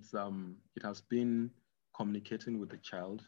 it's um, it has been communicating with the child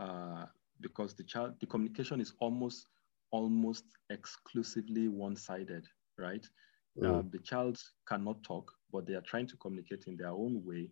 uh, because the child, the communication is almost almost exclusively one-sided, right? Mm. Uh, the child cannot talk, but they are trying to communicate in their own way.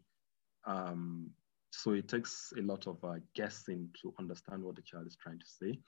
Um, so it takes a lot of uh, guessing to understand what the child is trying to say.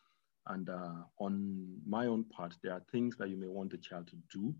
And uh, on my own part, there are things that you may want the child to do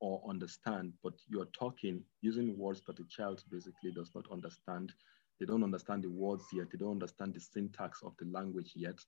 or understand, but you're talking using words that the child basically does not understand. They don't understand the words yet. They don't understand the syntax of the language yet.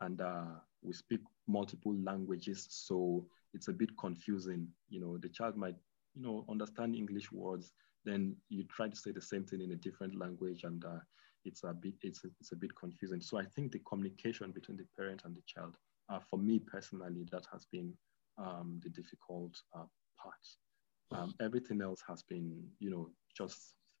And uh, we speak multiple languages, so it's a bit confusing. You know, the child might, you know, understand English words, then you try to say the same thing in a different language, and uh, it's a bit it's a, it's a bit confusing. So I think the communication between the parent and the child, uh, for me personally, that has been um, the difficult uh, part. Um, everything else has been, you know, just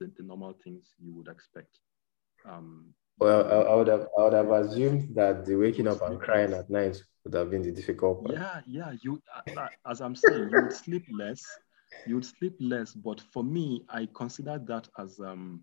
the, the normal things you would expect. Um, well, I, I, would have I would have assumed that the waking up and crying at night would have been the difficult part. Yeah, yeah. You, uh, uh, as I'm saying, you would sleep less. You would sleep less, but for me, I consider that as um,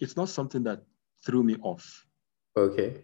it's not something that threw me off. Okay.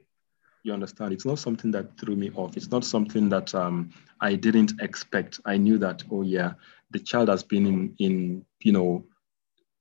You understand? It's not something that threw me off. It's not something that um, I didn't expect. I knew that, oh yeah, the child has been in, in you know,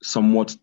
somewhat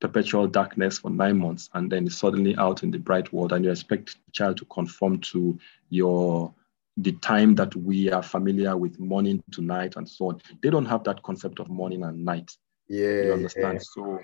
perpetual darkness for nine months and then is suddenly out in the bright world and you expect the child to conform to your the time that we are familiar with morning to night and so on. They don't have that concept of morning and night. Yeah. You understand? Yeah. So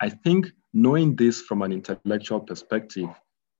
I think knowing this from an intellectual perspective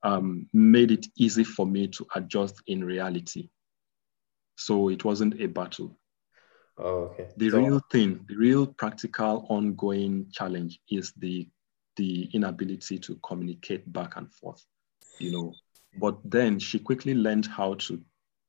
um, made it easy for me to adjust in reality. So it wasn't a battle. Oh, okay. The so, real thing, the real practical ongoing challenge is the the inability to communicate back and forth, you know. But then she quickly learned how to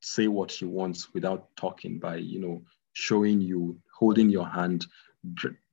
say what she wants without talking by, you know, showing you, holding your hand,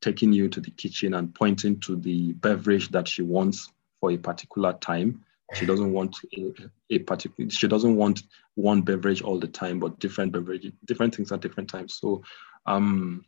taking you to the kitchen and pointing to the beverage that she wants for a particular time. She doesn't want a, a particular. She doesn't want one beverage all the time, but different beverage, different things at different times. So, um,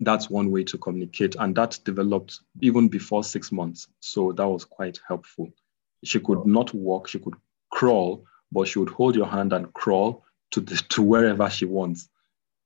that's one way to communicate, and that developed even before six months. So that was quite helpful. She could not walk. She could crawl, but she would hold your hand and crawl to the, to wherever she wants.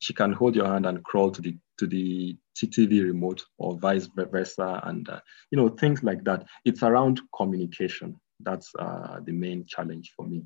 She can hold your hand and crawl to the to the TV remote or vice versa, and uh, you know things like that. It's around communication. That's uh, the main challenge for me.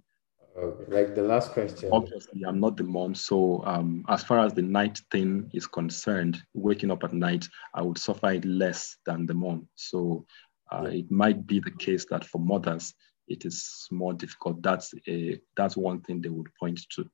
Okay. Like the last question. Obviously, I'm not the mom, so um, as far as the night thing is concerned, waking up at night, I would suffer it less than the mom. So uh, it might be the case that for mothers, it is more difficult. That's a that's one thing they would point to.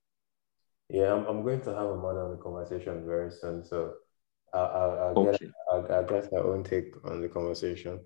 Yeah, I'm, I'm going to have a mother on the conversation very soon, so I'll, I'll, okay. get, I'll, I'll get her own take on the conversation.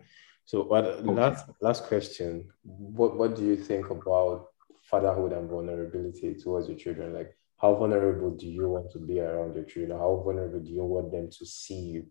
So, what okay. last last question? What what do you think about fatherhood and vulnerability towards your children? Like, how vulnerable do you want to be around your children? How vulnerable do you want them to see you?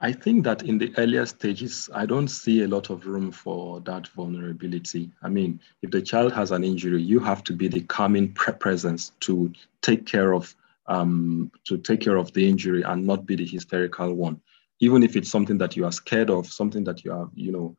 I think that in the earlier stages, I don't see a lot of room for that vulnerability. I mean, if the child has an injury, you have to be the calming presence to take care of um, to take care of the injury and not be the hysterical one. Even if it's something that you are scared of, something that you are, you know,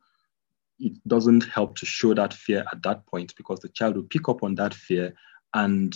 it doesn't help to show that fear at that point because the child will pick up on that fear and,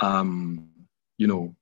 um, you know,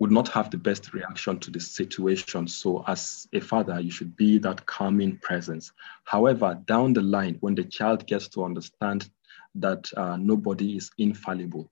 would not have the best reaction to the situation. So, as a father, you should be that calming presence. However, down the line, when the child gets to understand that uh, nobody is infallible,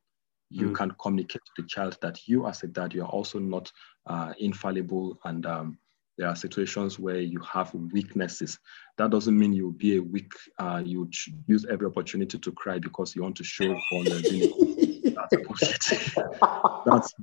you mm. can communicate to the child that you, as a dad, you are also not uh, infallible, and um, there are situations where you have weaknesses. That doesn't mean you'll be a weak. Uh, you use every opportunity to cry because you want to show vulnerability. That's bullshit. That's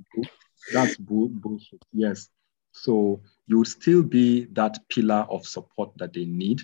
that's bull- bullshit. Yes. So you will still be that pillar of support that they need.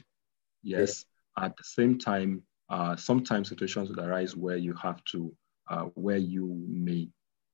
Yes. At the same time, uh, sometimes situations will arise where you have to, uh, where you may,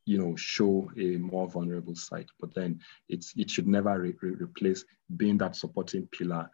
you know, show a more vulnerable side. But then it's it should never re- re- replace being that supporting pillar